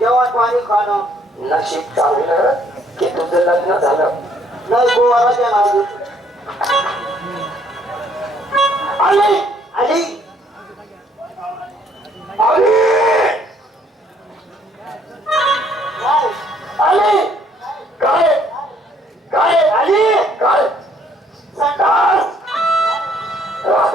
जेवण पाणी खाणं नशीब चांगलं की तुझं लग्न झालं नाही गोवाराच्या नाव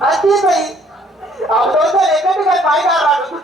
आपण दोघं एका ठिकाणी पाय का राहणू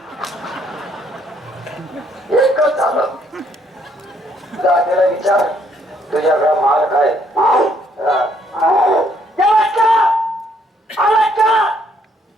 एकच झालं. दादाला विचार. तुझ्याकडे माल काय?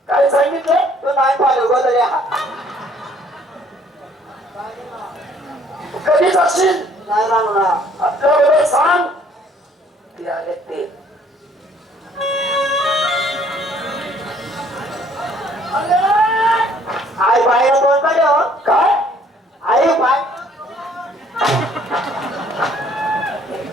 काय सांगितलं? तू नाही पाहिलं गोदरे कधी जाशील नाही राहणू ना आपल्या बरोबर सांग. ते आले. आई बाहेर फोन करो काय? आई बाय.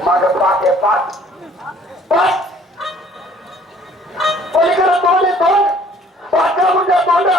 माझं पाठ आहे पाक पाठ. पलीकडे तोंड आहे तोंड. पाठा म्हणजे तोंड.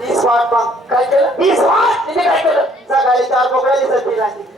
ही स्वाट मग काय केलं? ही स्वाद? तिने काय केलं? सकाळी चार बोकड्या दिसत नाही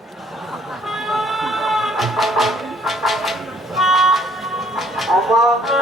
अम्मा.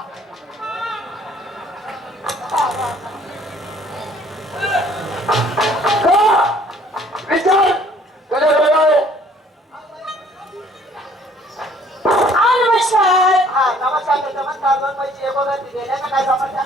दोन पैसे एक वगैरे दिले का काय समजता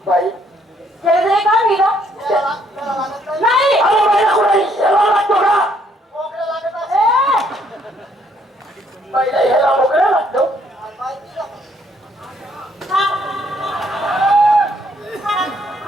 बाई याचं काही काम आहे का त्याला- त्याला लागत नाही. नाही अरे बाई कुठे याला लागतो का बोकड्या लागत ए, असेल. पहिला ह्याला मोकळा लागतो माहिती का?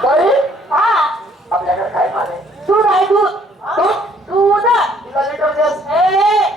बाई हा आपल्याकडे काय माने दूध आहे दूध दूध दूध तिला लिटर देस. ए, ए,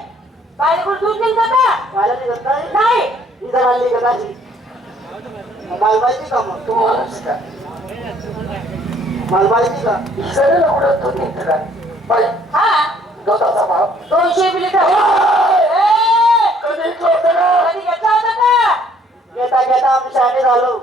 बायकोला दूध निघतं का मला निघत नाही. नाही ही जरा निघत असेल. मला माहिती का मग? तू माणूस का? मला माहिती का सगळ्याला कुठं निघतं का बाई. हा? दुधाचा भाव. दोनशे मिनिट ए! कधी इथलं होतं का कधी घेतला होता का? घेता घेता आम्ही शहाणे झालो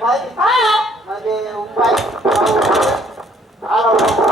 माहिती? हा. म्हणजे उपाय आलो नको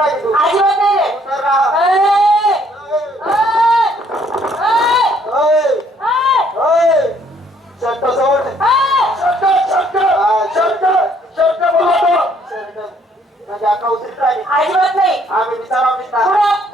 अजिबात नाही रे उतर राहा. ए, ए, ए,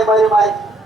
आपा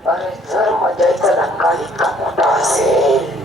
अरे जर माझ्या इथं इतका मोठा असेल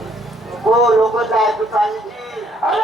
हो लोक काय तू चालली अरे